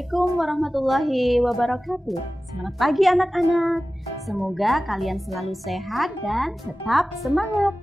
Assalamualaikum warahmatullahi wabarakatuh. Selamat pagi anak-anak. Semoga kalian selalu sehat dan tetap semangat.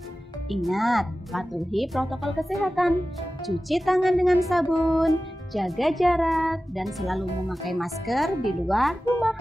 Ingat, patuhi protokol kesehatan, cuci tangan dengan sabun, jaga jarak, dan selalu memakai masker di luar rumah.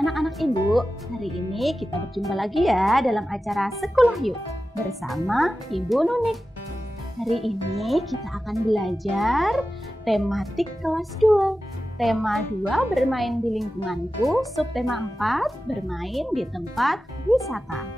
Anak-anak ibu, hari ini kita berjumpa lagi ya dalam acara Sekolah Yuk bersama Ibu Nunik. Hari ini kita akan belajar tematik kelas 2. Tema 2 bermain di lingkunganku, subtema 4 bermain di tempat wisata.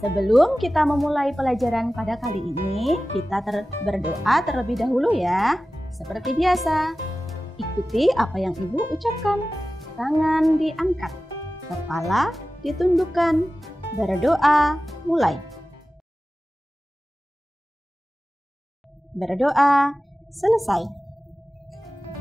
Sebelum kita memulai pelajaran pada kali ini, kita ter berdoa terlebih dahulu ya. Seperti biasa, ikuti apa yang Ibu ucapkan. Tangan diangkat, kepala ditundukkan. Berdoa, mulai. Berdoa, selesai.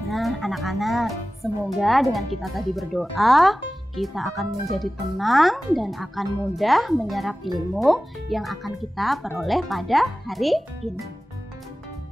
Nah, anak-anak, semoga dengan kita tadi berdoa, kita akan menjadi tenang dan akan mudah menyerap ilmu yang akan kita peroleh pada hari ini.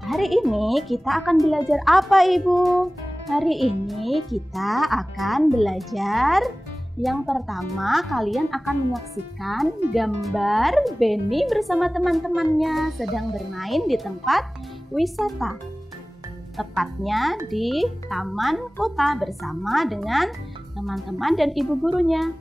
Hari ini kita akan belajar apa, Ibu? Hari ini kita akan belajar yang pertama, kalian akan menyaksikan gambar Benny bersama teman-temannya sedang bermain di tempat wisata. Tepatnya di taman kota bersama dengan teman-teman dan ibu gurunya.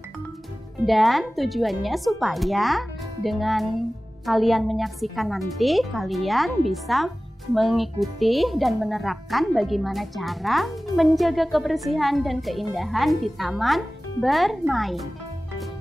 Dan tujuannya supaya dengan kalian menyaksikan nanti, kalian bisa mengikuti dan menerapkan bagaimana cara menjaga kebersihan dan keindahan di taman bermain.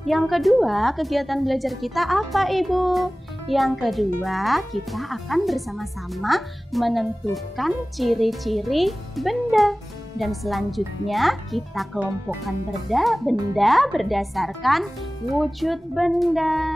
Yang kedua, kegiatan belajar kita apa, Ibu? Yang kedua, kita akan bersama-sama menentukan ciri-ciri benda. Dan selanjutnya, kita kelompokkan benda, benda berdasarkan wujud benda.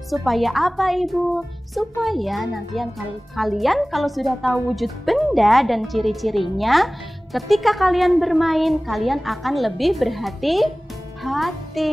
Supaya apa Ibu? Supaya nanti yang kalian kalau sudah tahu wujud benda dan ciri-cirinya, ketika kalian bermain, kalian akan lebih berhati-hati.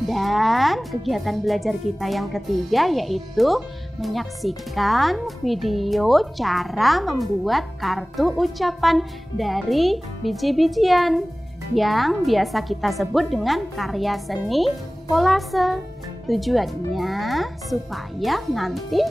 Dan kegiatan belajar kita yang ketiga yaitu menyaksikan video cara membuat kartu ucapan dari biji-bijian yang biasa kita sebut dengan karya seni kolase. Tujuannya supaya nanti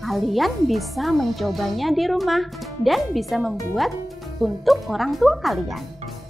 kalian bisa mencobanya di rumah dan bisa membuat untuk orang tua kalian.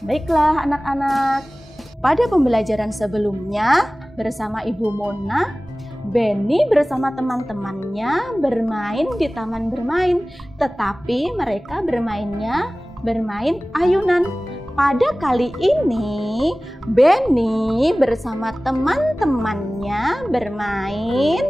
Baiklah anak-anak, pada pembelajaran sebelumnya bersama Ibu Mona, Benny bersama teman-temannya bermain di taman bermain, tetapi mereka bermainnya bermain ayunan. Pada kali ini, Benny bersama teman-temannya bermain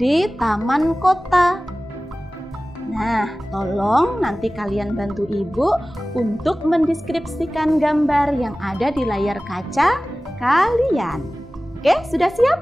di taman kota. Nah, tolong nanti kalian bantu ibu untuk mendeskripsikan gambar yang ada di layar kaca kalian. Oke, sudah siap?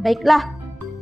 Baiklah,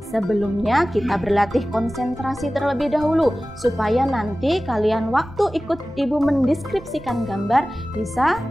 Sebelumnya kita berlatih konsentrasi terlebih dahulu supaya nanti kalian waktu ikut ibu mendeskripsikan gambar bisa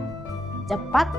cepat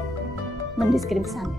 mendeskripsikan.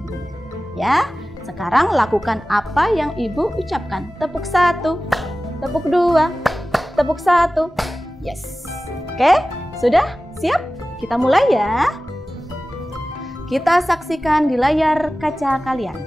Ya, sekarang lakukan apa yang ibu ucapkan. Tepuk satu, tepuk dua, tepuk satu. Yes. Oke, sudah siap? Kita mulai ya. Kita saksikan di layar kaca kalian.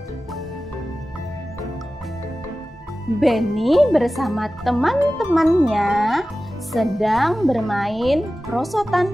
Benny bersama teman-temannya sedang bermain prosotan.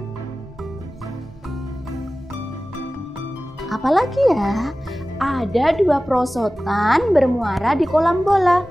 Apalagi ya, ada dua prosotan bermuara di kolam bola.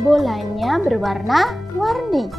Bolanya berwarna warni.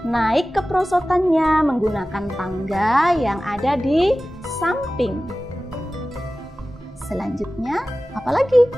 Naik ke prosotannya menggunakan tangga yang ada di samping. Selanjutnya, apalagi?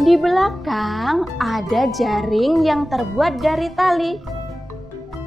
Di belakang ada jaring yang terbuat dari tali.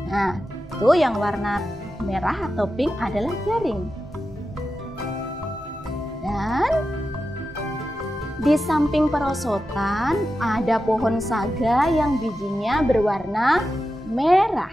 Nah, itu yang warna merah atau pink adalah jaring. Dan di samping perosotan ada pohon saga yang bijinya berwarna merah.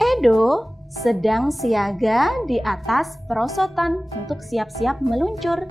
Edo sedang siaga di atas perosotan untuk siap-siap meluncur.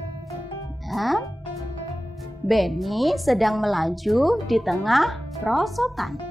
Benny sedang melaju di tengah perosotan.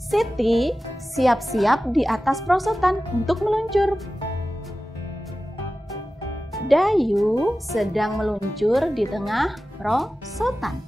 Siti siap-siap di atas prosotan untuk meluncur. Dayu sedang meluncur di tengah prosotan.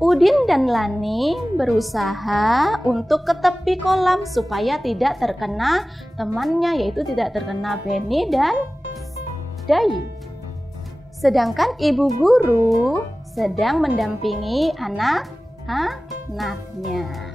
Udin dan Lani berusaha untuk ke tepi kolam supaya tidak terkena temannya yaitu tidak terkena Benny dan Dayu. Sedangkan ibu guru sedang mendampingi anak-anaknya.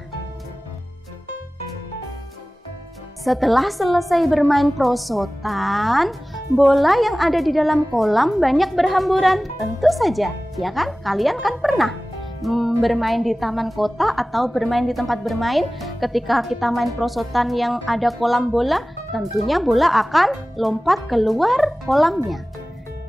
Setelah selesai bermain prosotan, bola yang ada di dalam kolam banyak berhamburan. Tentu saja, ya kan? Kalian kan pernah Hmm, bermain di taman kota atau bermain di tempat bermain ketika kita main prosotan yang ada kolam bola tentunya bola akan lompat keluar kolamnya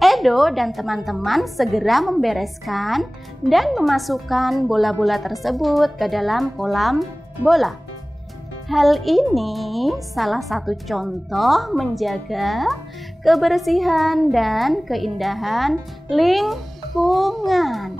Edo dan teman-teman segera membereskan dan memasukkan bola-bola tersebut ke dalam kolam bola. Hal ini salah satu contoh menjaga kebersihan dan keindahan lingkungan.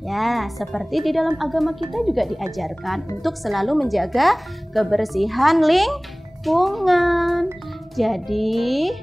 Ya, seperti di dalam agama kita juga diajarkan untuk selalu menjaga kebersihan lingkungan. Jadi,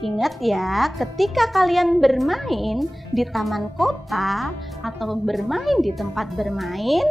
ingat ya, ketika kalian bermain di taman kota atau bermain di tempat bermain,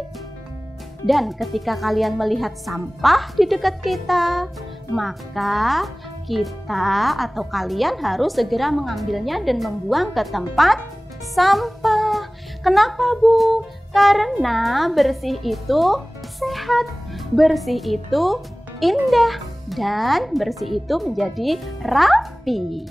dan ketika kalian melihat sampah di dekat kita, maka kita atau kalian harus segera mengambilnya dan membuang ke tempat sampah. Kenapa, Bu? Karena bersih itu sehat, bersih itu indah, dan bersih itu menjadi rapi.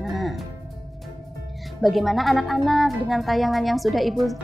Nah, bagaimana anak-anak dengan tayangan yang sudah Ibu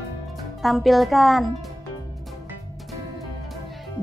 tampilkan?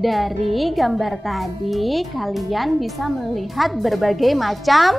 Dari gambar tadi, kalian bisa melihat berbagai macam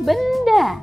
benda.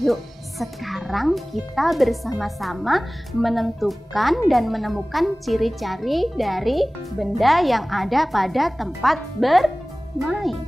Yuk, sekarang kita bersama-sama menentukan dan menemukan ciri-ciri dari benda yang ada pada tempat bermain.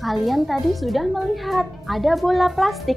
Kalian tadi sudah melihat ada bola plastik.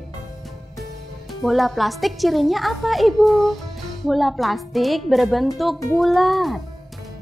Bola plastik cirinya apa, Ibu? Bola plastik berbentuk bulat,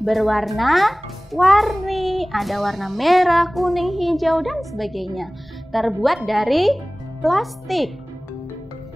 berwarna warni, ada warna merah, kuning, hijau, dan sebagainya. Terbuat dari plastik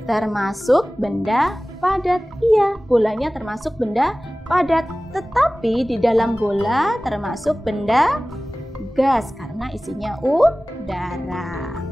termasuk benda padat. Iya, bolanya termasuk benda padat, tetapi di dalam bola termasuk benda gas karena isinya udara.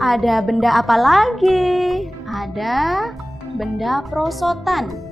Ada benda apa lagi? Ada benda prosotan.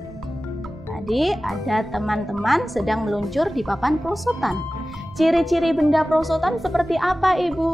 Tadi ada teman-teman sedang meluncur di papan prosotan. Ciri-ciri benda prosotan seperti apa, Ibu?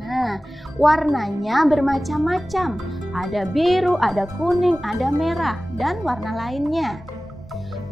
Nah, warnanya bermacam-macam. Ada biru, ada kuning, ada merah, dan warna lainnya.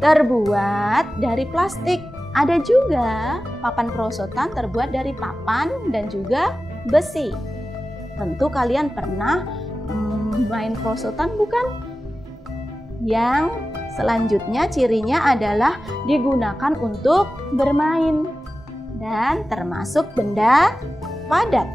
Terbuat dari plastik. Ada juga papan perosotan terbuat dari papan dan juga besi. Tentu kalian pernah hmm, main perosotan bukan? Yang selanjutnya cirinya adalah digunakan untuk bermain dan termasuk benda padat.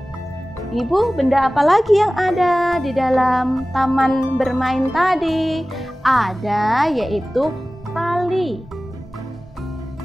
Ibu, benda apa lagi yang ada di dalam taman bermain tadi? Ada yaitu tali.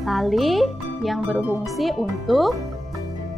Tali yang berfungsi untuk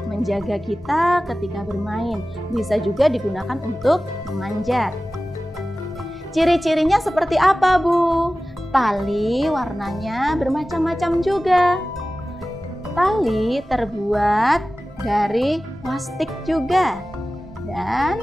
menjaga kita ketika bermain. Bisa juga digunakan untuk memanjat. Ciri-cirinya seperti apa, Bu? Tali warnanya bermacam-macam juga. Tali terbuat dari plastik juga dan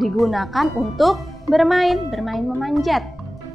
digunakan untuk bermain, bermain memanjat.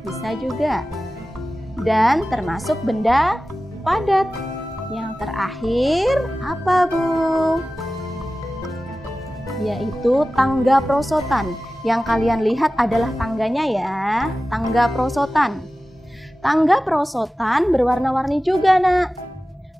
Bisa juga. Dan termasuk benda padat. Yang terakhir apa, Bu? Yaitu tangga prosotan. Yang kalian lihat adalah tangganya ya, tangga prosotan. Tangga prosotan berwarna-warni juga, Nak.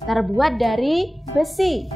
Terbuat dari besi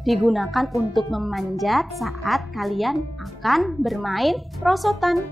digunakan untuk memanjat saat kalian akan bermain prosotan.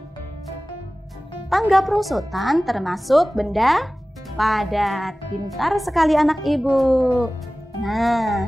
Tangga prosotan termasuk benda padat. Pintar sekali anak ibu. Nah,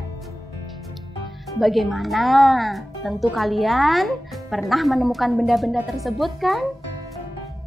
bagaimana? Tentu kalian pernah menemukan benda-benda tersebut kan?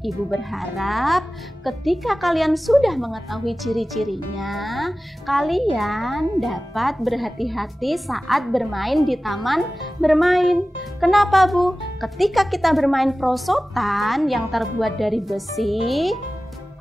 Ibu berharap ketika kalian sudah mengetahui ciri-cirinya, kalian dapat berhati-hati saat bermain di taman bermain. Kenapa, Bu? Ketika kita bermain prosotan yang terbuat dari besi,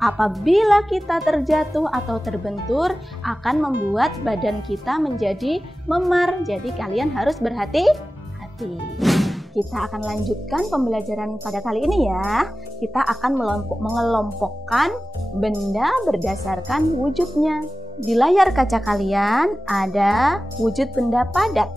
apabila kita terjatuh atau terbentur akan membuat badan kita menjadi memar. Jadi kalian harus berhati-hati. Kita akan lanjutkan pembelajaran pada kali ini ya. Kita akan melompok, mengelompokkan benda berdasarkan wujudnya. Di layar kaca kalian ada wujud benda padat,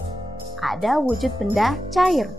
ada wujud benda cair,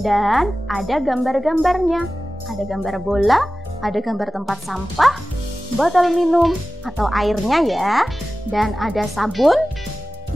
dan ada gambar-gambarnya. Ada gambar bola, ada gambar tempat sampah, botol minum atau airnya ya, dan ada sabun,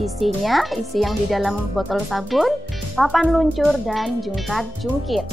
isinya, isi yang di dalam botol sabun, papan luncur, dan jungkat-jungkit.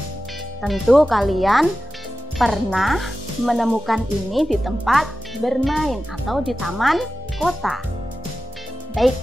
Tentu kalian pernah menemukan ini di tempat bermain atau di taman kota. Baik,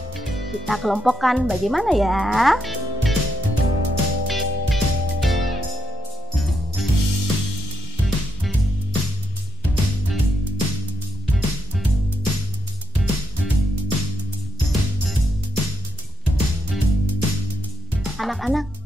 kita kelompokkan bagaimana ya?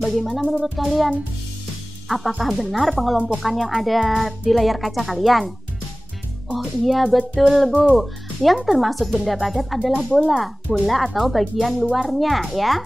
Bagaimana menurut kalian? Apakah benar pengelompokan yang ada di layar kaca kalian? Oh iya betul Bu. Yang termasuk benda padat adalah bola. Bola atau bagian luarnya ya.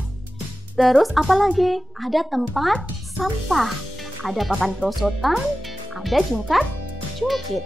Terus apalagi? Ada tempat sampah. Ada papan prosotan, ada jungkat, jungkit.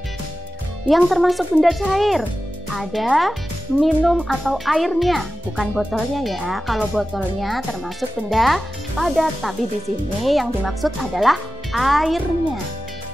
Yang termasuk benda cair, ada minum atau airnya, bukan botolnya ya. Kalau botolnya termasuk benda padat, tapi di sini yang dimaksud adalah airnya.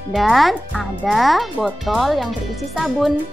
Dan ada botol yang berisi sabun.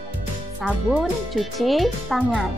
Sabun cuci tangan.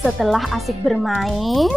Setelah asik bermain,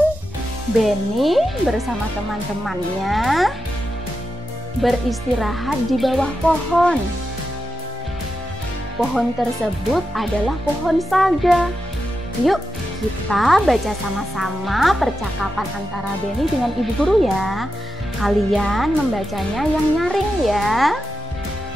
Benny bersama teman-temannya beristirahat di bawah pohon. Pohon tersebut adalah pohon saga. Yuk, kita baca sama-sama percakapan antara Benny dengan ibu guru ya. Kalian membacanya yang nyaring ya.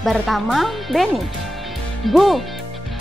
Pertama, Benny. Bu,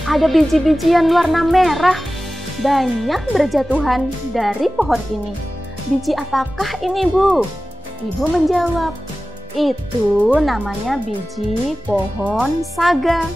ada biji-bijian warna merah. Banyak berjatuhan dari pohon ini. Biji apakah ini, Bu? Ibu menjawab, itu namanya biji pohon saga.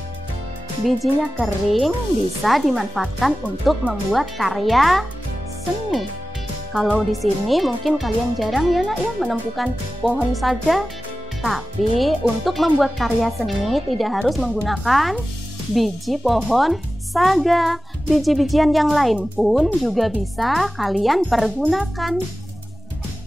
Bijinya kering bisa dimanfaatkan untuk membuat karya seni. Kalau di sini mungkin kalian jarang ya nak ya menemukan pohon saja. Tapi untuk membuat karya seni tidak harus menggunakan biji pohon saga. Biji-bijian yang lain pun juga bisa kalian pergunakan.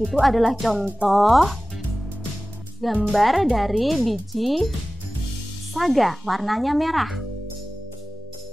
Itu adalah contoh gambar dari biji saga warnanya merah.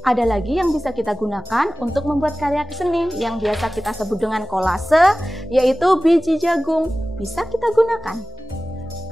Ada lagi yang bisa kita gunakan untuk membuat karya seni yang biasa kita sebut dengan kolase, yaitu biji jagung. Bisa kita gunakan.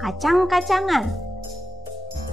Kacang-kacangan,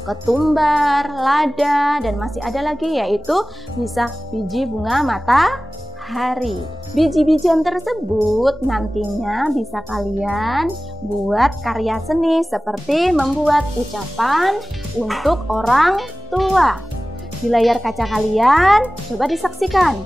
ketumbar, lada, dan masih ada lagi yaitu bisa biji bunga matahari. Biji-bijian tersebut nantinya bisa kalian buat karya seni seperti membuat ucapan untuk orang tua di layar kaca kalian, coba disaksikan.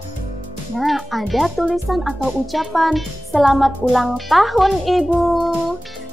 Nah, ada tulisan atau ucapan Selamat ulang tahun Ibu,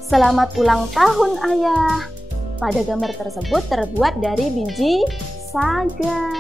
Selamat ulang tahun Ayah. Pada gambar tersebut terbuat dari biji saga.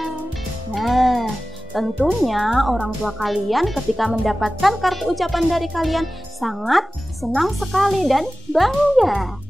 Nah, tentunya orang tua kalian ketika mendapatkan kartu ucapan dari kalian sangat senang sekali dan bangga.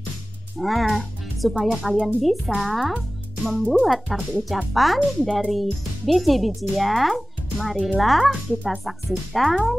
Nah, supaya kalian bisa membuat kartu ucapan dari biji-bijian, marilah kita saksikan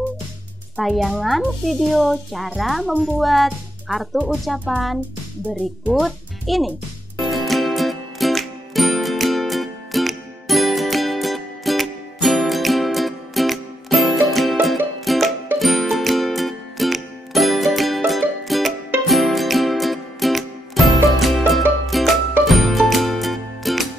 tayangan video cara membuat kartu ucapan berikut ini.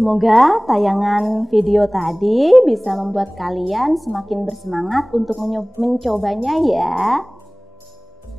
Semoga tayangan video tadi bisa membuat kalian semakin bersemangat untuk mencobanya ya.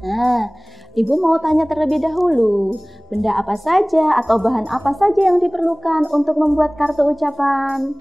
Nah, Ibu mau tanya terlebih dahulu, benda apa saja atau bahan apa saja yang diperlukan untuk membuat kartu ucapan?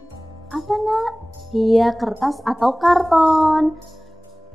Apa nak? Iya, kertas atau karton.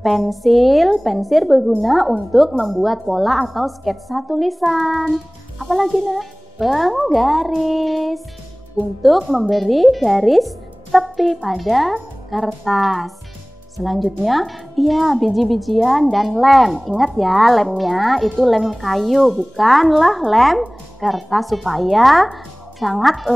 Pensil, pensil berguna untuk membuat pola atau sketsa tulisan. Apalagi nak? Penggaris untuk memberi garis tepi pada kertas. Selanjutnya, iya biji-bijian dan lem. Ingat ya, lemnya itu lem kayu, bukanlah lem kertas supaya sangat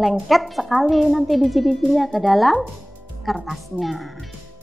lengket sekali nanti biji-bijinya ke dalam kertasnya.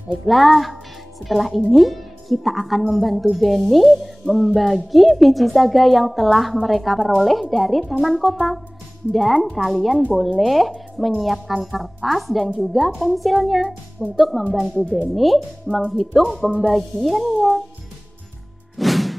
Baiklah, setelah ini kita akan membantu Benny membagi biji saga yang telah mereka peroleh dari taman kota dan kalian boleh menyiapkan kertas dan juga pensilnya untuk membantu Benny menghitung pembagiannya.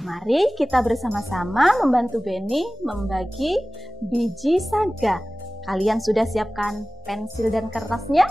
Mari kita bersama-sama membantu Benny membagi biji saga. Kalian sudah siapkan pensil dan kertasnya?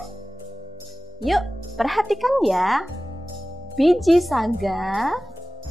Yuk, perhatikan ya. Biji saga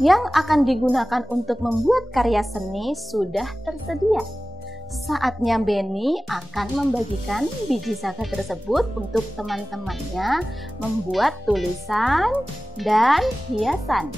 yang akan digunakan untuk membuat karya seni sudah tersedia. Saatnya Benny akan membagikan biji saga tersebut untuk teman-temannya membuat tulisan dan hiasan.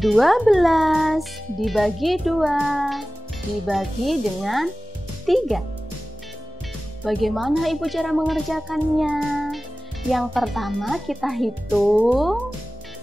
12 dibagi 2 dibagi dengan 3. Bagaimana Ibu cara mengerjakannya? Yang pertama kita hitung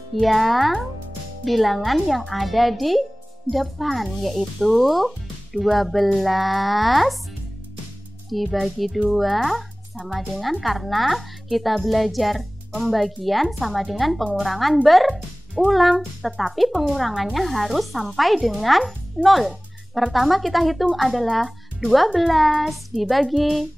yang bilangan yang ada di depan yaitu 12 dibagi 2 sama dengan karena kita belajar pembagian sama dengan pengurangan berulang. Tetapi pengurangannya harus sampai dengan 0. Pertama kita hitung adalah 12 dibagi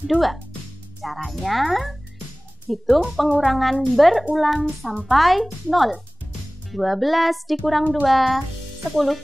2. Caranya hitung pengurangan berulang sampai 0. 12 dikurang 2, 10.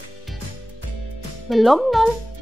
Belum 0.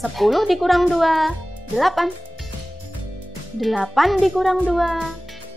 10 dikurang 2, 8. 8 dikurang 2,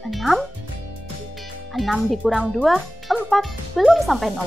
6. 6 dikurang 2, 4. Belum sampai 0.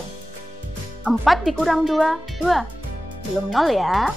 4 dikurang 2, 2. Belum 0 ya.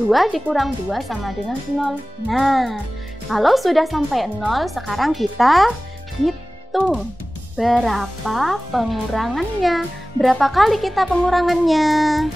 2 dikurang 2 sama dengan 0. Nah, kalau sudah sampai 0, sekarang kita hitung berapa pengurangannya. Berapa kali kita pengurangannya?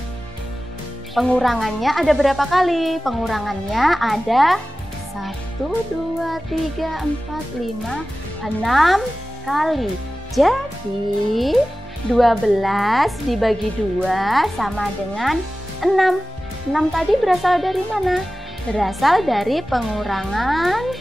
Pengurangannya ada berapa kali? Pengurangannya ada 1, 2, 3, 4, 5, 6 kali. Jadi 12 dibagi 2 sama dengan 6. 6 tadi berasal dari mana? Berasal dari pengurangan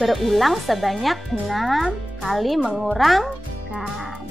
berulang sebanyak 6 kali mengurangkan.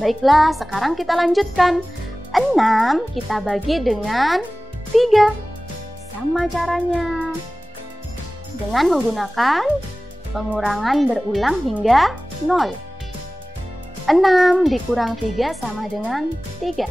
Baiklah, sekarang kita lanjutkan. 6 kita bagi dengan 3. Sama caranya. Dengan menggunakan pengurangan berulang hingga 0. 6 dikurang 3 sama dengan 3.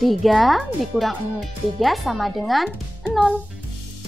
3 dikurang 3 sama dengan 0.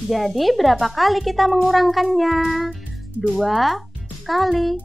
Jadi berapa kali kita mengurangkannya? 2 kali.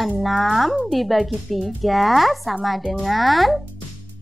6 dibagi 3 sama dengan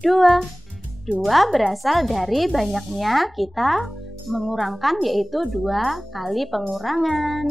2. 2 berasal dari banyaknya kita mengurangkan yaitu dua kali pengurangan.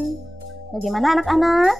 Bagaimana anak-anak?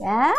Ya,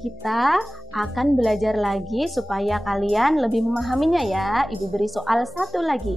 kita akan belajar lagi supaya kalian lebih memahaminya ya. Ibu beri soal satu lagi.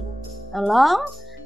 Tolong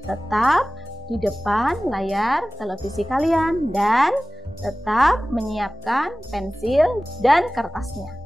tetap di depan layar televisi kalian dan tetap menyiapkan pensil dan kertasnya.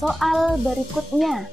Soal berikutnya.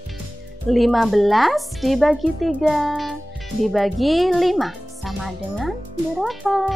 15 dibagi 3 dibagi 5 sama dengan berapa?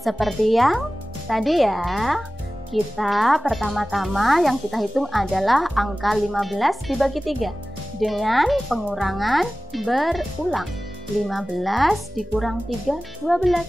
Seperti yang tadi ya. Kita pertama-tama yang kita hitung adalah angka 15 dibagi 3 dengan pengurangan berulang. 15 dikurang 3, 12.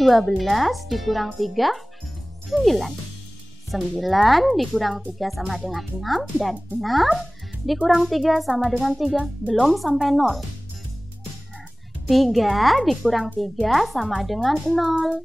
12 dikurang 3, 9. 9 dikurang 3 sama dengan 6 dan 6 dikurang 3 sama dengan 3 belum sampai 0 3 dikurang 3 sama dengan 0. Nah,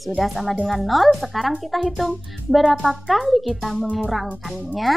sudah sama dengan 0, sekarang kita hitung berapa kali kita mengurangkannya.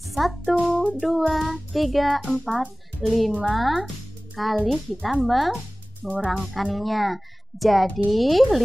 1, 2, 3, 4, 5 kali kita mengurangkannya. Jadi 15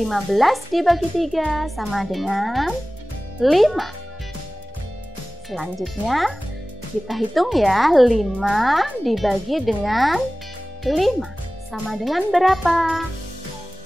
dibagi 3 sama dengan 5. Selanjutnya kita hitung ya 5 dibagi dengan 5 sama dengan berapa?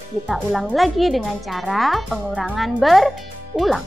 Kita ulang lagi dengan cara pengurangan berulang.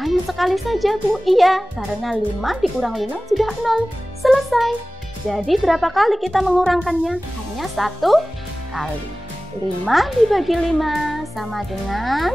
Hanya sekali saja Bu, iya karena 5 dikurang 5 sudah 0, selesai. Jadi berapa kali kita mengurangkannya? Hanya satu kali. 5 dibagi 5 sama dengan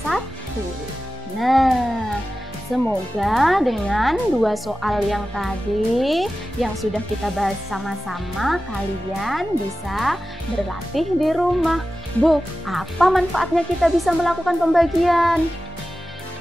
1. Nah, semoga dengan dua soal yang tadi yang sudah kita bahas sama-sama kalian bisa berlatih di rumah. Bu, apa manfaatnya kita bisa melakukan pembagian?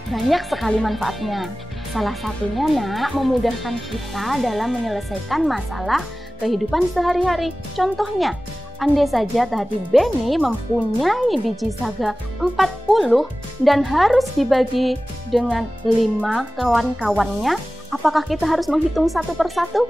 Banyak sekali manfaatnya. Salah satunya nak memudahkan kita dalam menyelesaikan masalah kehidupan sehari-hari. Contohnya, andai saja tadi Benny mempunyai biji saga 40 dan harus dibagi dengan 5 kawan-kawannya, apakah kita harus menghitung satu persatu?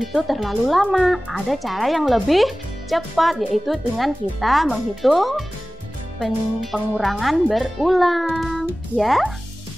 Itu terlalu lama. Ada cara yang lebih cepat yaitu dengan kita menghitung pengurangan berulang, ya.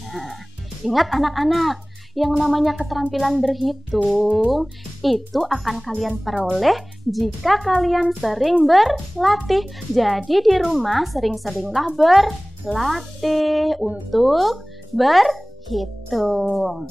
Nah, ingat anak-anak, yang namanya keterampilan berhitung itu akan kalian peroleh jika kalian sering berlatih. Jadi di rumah sering-seringlah berlatih untuk berhitung.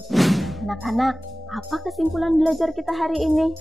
Anak-anak, apa kesimpulan belajar kita hari ini?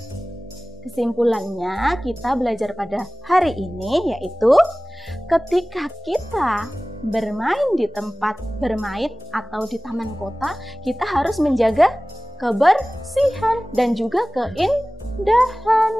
Kesimpulannya, kita belajar pada hari ini yaitu ketika kita bermain di tempat bermain atau di taman kota, kita harus menjaga kebersihan dan juga keindahan.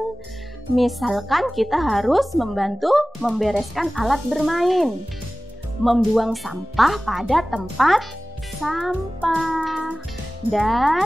Misalkan kita harus membantu membereskan alat bermain, membuang sampah pada tempat sampah, dan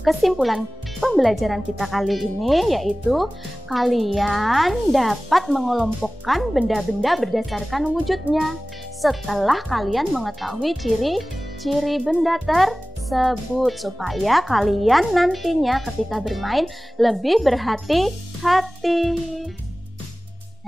kesimpulan pembelajaran kita kali ini yaitu kalian dapat mengelompokkan benda-benda berdasarkan wujudnya setelah kalian mengetahui ciri-ciri benda tersebut supaya kalian nantinya ketika bermain lebih berhati-hati.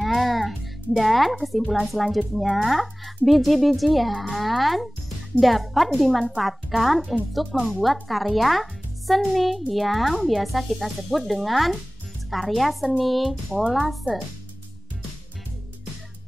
Nah, dan kesimpulan selanjutnya, biji-bijian dapat dimanfaatkan untuk membuat karya seni yang biasa kita sebut dengan karya seni kolase.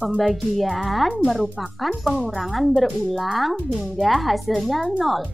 Pembagian merupakan pengurangan berulang hingga hasilnya nol.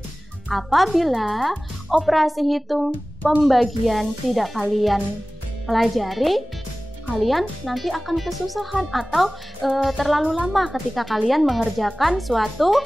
Apabila operasi hitung pembagian tidak kalian pelajari, kalian nanti akan kesusahan atau e, terlalu lama ketika kalian mengerjakan suatu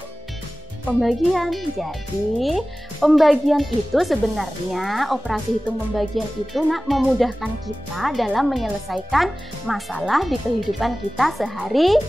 pembagian. Jadi, pembagian itu sebenarnya operasi hitung pembagian itu nak memudahkan kita dalam menyelesaikan masalah di kehidupan kita sehari-hari.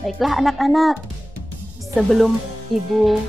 Baiklah anak-anak, sebelum Ibu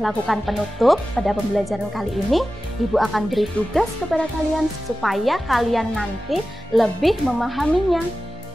lakukan penutup pada pembelajaran kali ini, Ibu akan beri tugas kepada kalian supaya kalian nanti lebih memahaminya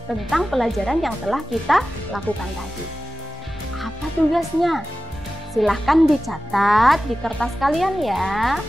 tentang pelajaran yang telah kita lakukan tadi. Apa tugasnya? Silahkan dicatat di kertas kalian ya.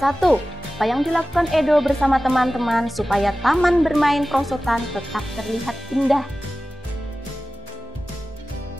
Satu, apa yang dilakukan Edo bersama teman-teman supaya taman bermain prosotan tetap terlihat indah.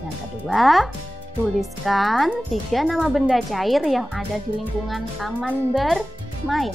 Yang kedua, tuliskan tiga nama benda cair yang ada di lingkungan taman bermain.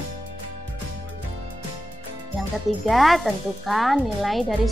Yang ketiga, tentukan nilai dari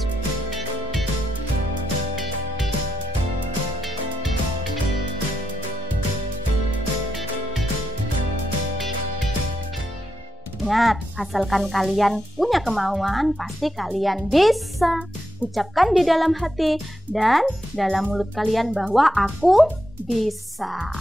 Ingat, asalkan kalian punya kemauan, pasti kalian bisa. Ucapkan di dalam hati dan dalam mulut kalian bahwa aku bisa.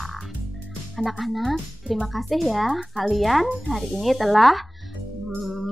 Anak-anak, terima kasih ya. Kalian hari ini telah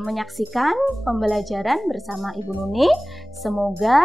menyaksikan pembelajaran bersama Ibu Nuni. Semoga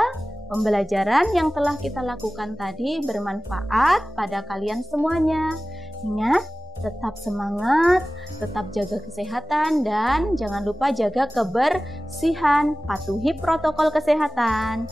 pembelajaran yang telah kita lakukan tadi bermanfaat pada kalian semuanya. Ingat, tetap semangat, tetap jaga kesehatan, dan jangan lupa jaga kebersihan. Patuhi protokol kesehatan.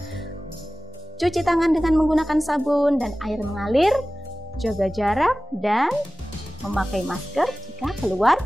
Cuci tangan dengan menggunakan sabun dan air mengalir, jaga jarak, dan memakai masker jika keluar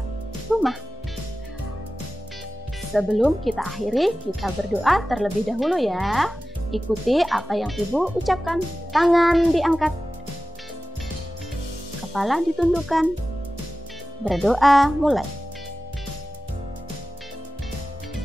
rumah. Sebelum kita akhiri, kita berdoa terlebih dahulu ya. Ikuti apa yang Ibu ucapkan. Tangan diangkat. Kepala ditundukkan. Berdoa mulai.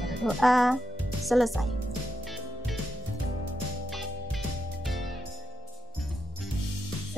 Berdoa selesai.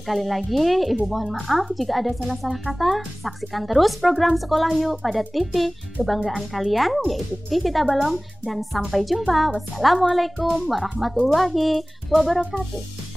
Sekali lagi, Ibu mohon maaf jika ada salah-salah kata. Saksikan terus program Sekolah Yuk pada TV kebanggaan kalian, yaitu TV Tabalong. Dan sampai jumpa. Wassalamualaikum warahmatullahi wabarakatuh.